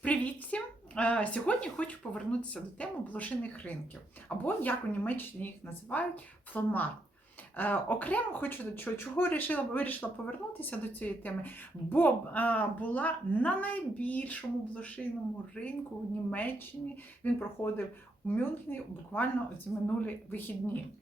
Привіт всім! Е, Сьогодні хочу повернутися до теми блошиних ринків, або як у Німеччині їх називають фломарт. Е, Окремо хочу до чого, вирішила, вирішила повернутися до цієї теми, бо е, була на найбільшому блошиному ринку в Німеччині. Він проходив у Мюнхені буквально ці минулі вихідні.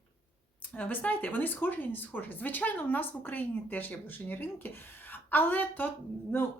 Ви знаєте, вони схожі і не схожі. Звичайно, у нас в Україні теж є блошині ринки, але то ну,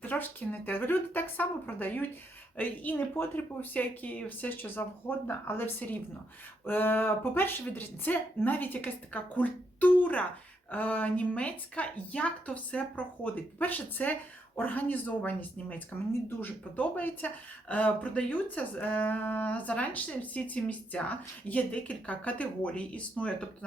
трошки не те. Люди так само продають е, і непотребу всякі, все що завгодно, але все рівно. Е, По-перше, відрізняється, це навіть якась така культура е, німецька, як то все проходить. По-перше, це організованість німецька. Мені дуже подобається. Е, Продаються е, заранше всі ці місця. Є декілька категорій існує. Тобто,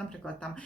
наприклад, там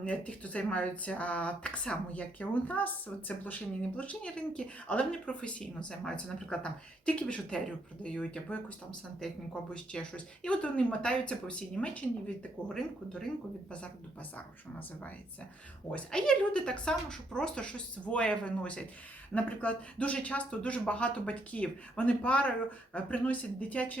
е, ті, хто займаються так само, як і у нас, це блошині, не блошині ринки, але вони професійно займаються. Наприклад, там тільки біжутерію продають, або якусь там сантехніку, або ще щось. І от вони мотаються по всій Німеччині від такого ринку до ринку, від базару до базару, що називається. Ось. А є люди так само, що просто щось своє виносять. Наприклад, дуже часто дуже багато батьків вони парою е, приносять дитячі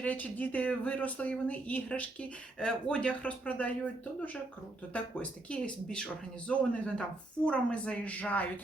речі, діти виросли, і вони іграшки, е, одяг розпродають. То дуже круто. Так ось такі більш організовані, вони там фурами заїжджають.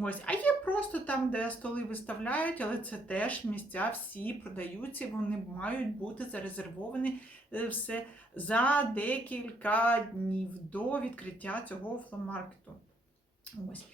Ось, а є просто там, де столи виставляють, але це теж місця всі продаються, вони мають бути зарезервовані е, все за декілька днів до відкриття цього фломаркету. Ось.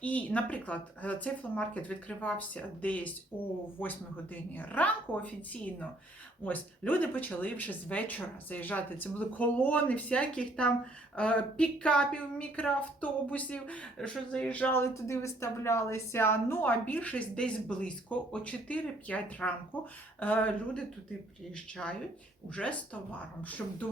І, наприклад, е, цей фломаркет відкривався десь о 8 годині ранку офіційно. Ось люди почали вже з вечора заїжджати. Це були колони всяких там е, пікапів, мікроавтобусів, що заїжджали туди, виставлялися. Ну а більшість десь близько о 4-5 ранку е, люди туди приїжджають уже з товаром, щоб до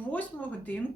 8 години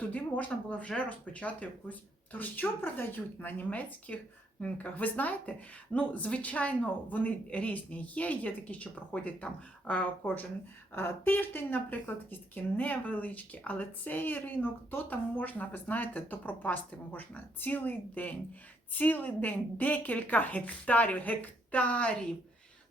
туди можна було вже розпочати якусь то що продають на німецьких ринках? Ви знаєте, ну, звичайно, вони різні є. Є такі, що проходять там е, кожен е, тиждень, наприклад, якісь такі невеличкі, але цей ринок, то там можна, ви знаєте, то пропасти можна цілий день, цілий день, декілька гектарів, гектарів.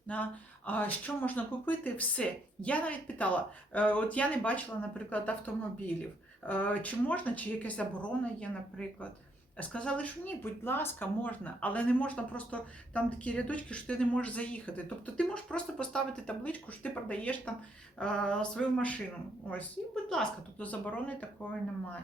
Да? А що можна купити? Все. Я навіть питала, е, от я не бачила, наприклад, автомобілів. Чи можна, чи якась заборона є, наприклад. Сказали, що ні, будь ласка, можна, але не можна просто там такі рядочки, що ти не можеш заїхати. Тобто ти можеш просто поставити табличку, що ти продаєш там е, свою машину. Ось, і будь ласка, тобто заборони такої немає.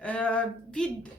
Е, від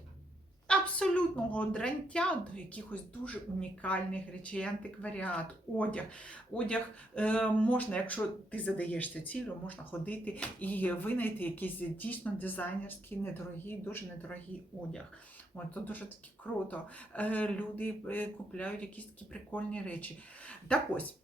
абсолютного дрантя до якихось дуже унікальних речей, антикваріат, одяг. Одяг е, можна, якщо ти задаєшся цілю, можна ходити і винайти якийсь дійсно дизайнерський, недорогий, дуже недорогий одяг. От, то дуже таки круто. Е, люди е, купляють якісь такі прикольні речі. Так ось.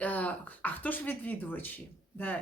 Е, а хто ж відвідувачі?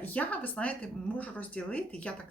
Я, ви знаєте, можу розділити. Я так.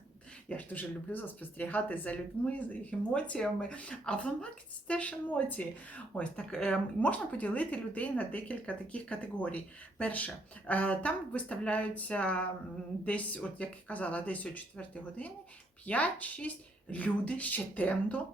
Я ж дуже люблю спостерігати за людьми, за їх емоціями. А фломаркет це теж емоції. Ось так можна поділити людей на декілька таких категорій. Перше, там виставляються десь, от як я казала, десь о 4 годині 5-6 люди ще темно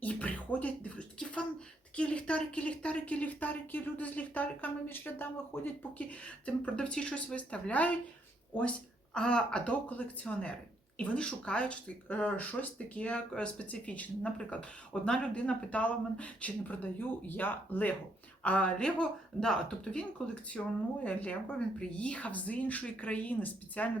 і приходять, дивлюсь, такі фан. Такі ліхтарики, ліхтарики, ліхтарики, люди з ліхтариками між рядами ходять, поки там продавці щось виставляють. Ось, а, а то колекціонери. І вони шукають е, щось таке е, специфічне. Наприклад, одна людина питала мене, чи не продаю я Лего. А Лего, да, тобто він колекціонує Лего, він приїхав з іншої країни спеціально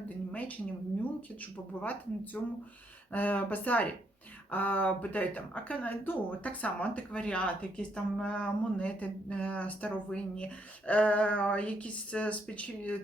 до Німеччини, в Мюнхен, щоб побувати на цьому е, базарі. А, там, ну, так само антикваріат, якісь там е, монети е, старовинні, е, якісь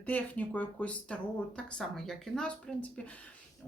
техніку якусь стару, так само, як і нас, в принципі.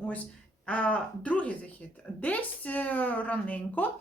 Ось. Другий захід. Десь раненько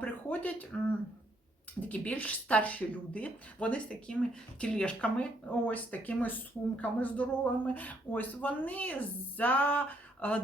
приходять. Такі більш старші люди, вони з такими тілешками, ось такими сумками здоровими. Ось вони за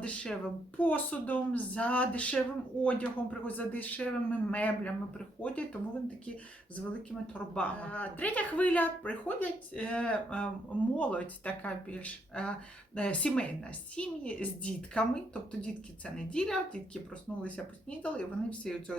дешевим посудом, за дешевим одягом, за дешевими меблями приходять, тому вони такі з великими торбами. Е, Третя хвиля приходять е, е, молодь, така більш е, е, сімейна, сім'ї з дітками. Тобто дітки це неділя, дітки проснулися, поснідали, і вони всі оцю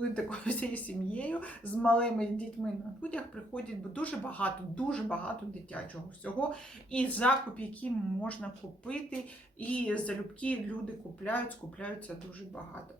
коли такою всією сім'єю з малими дітьми на грудях приходять, бо дуже багато, дуже багато дитячого всього. І закуп, який можна купити, і залюбки люди купляють, скупляються дуже багато.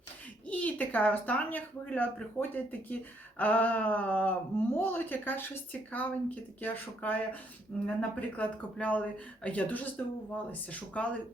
І така остання хвиля приходять такі а, молодь, яка щось цікавеньке таке шукає. Наприклад, купляли, я дуже здивувалася, шукали.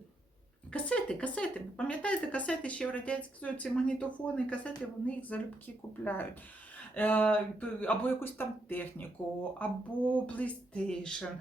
Касети, касети. Ви Пам'ятаєте, касети ще в радянські Союзі, ці магнітофони, касети, вони їх залюбки купляють. Е, Або якусь там техніку, або PlayStation.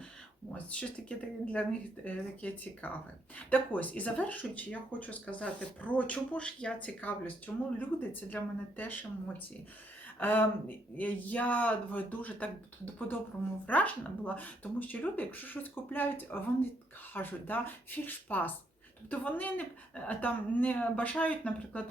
Ось щось таке таке для них е, таке цікаве. Так ось, і завершуючи, я хочу сказати про чому ж я цікавлюсь, чому люди це для мене теж емоції. Ем, Я дуже так по-доброму вражена була, тому що люди, якщо щось купляють, вони кажуть, да, фільшпас. Тобто вони не, е, там, не бажають, наприклад,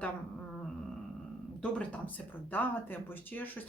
там, добре там все продати або ще щось.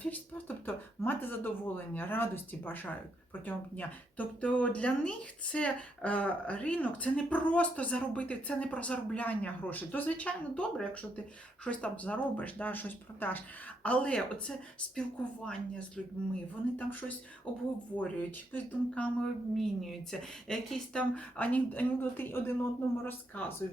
Фільшпас, тобто мати задоволення, радості бажають протягом дня. Тобто для них це е, ринок, це не просто заробити, це не про заробляння грошей. То, звичайно, добре, якщо ти щось там заробиш, да, щось продаш. Але оце спілкування з людьми, вони там щось обговорюють, чимось думками обмінюються, якісь там анек- анекдоти один одному розказують.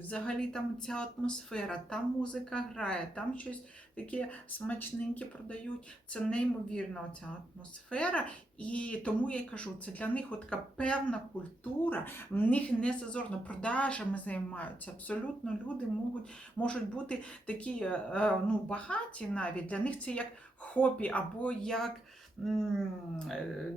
Взагалі там ця атмосфера, там музика грає, там щось таке смачненьке продають. Це неймовірна ця атмосфера. І тому я кажу, це для них от така певна культура, в них не зазорно продажами займаються. Абсолютно люди можуть, можуть бути такі е, ну, багаті навіть. Для них це як хобі або як. Е,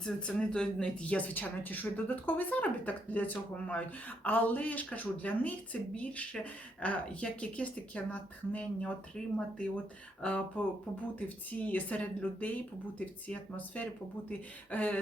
Це, це не, не є, звичайно, ті, що й додатковий заробіток для цього мають. Але я ж кажу, для них це більше е, як якесь таке натхнення отримати, от, е, побути в цій серед людей, побути в цій атмосфері, побути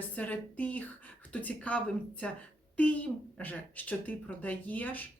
серед тих, хто цікавиться тим же, що ти продаєш,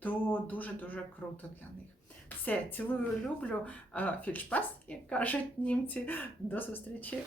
то дуже-дуже круто для них. Все, цілую, люблю. Е, Фільшпас, як кажуть німці. До зустрічі!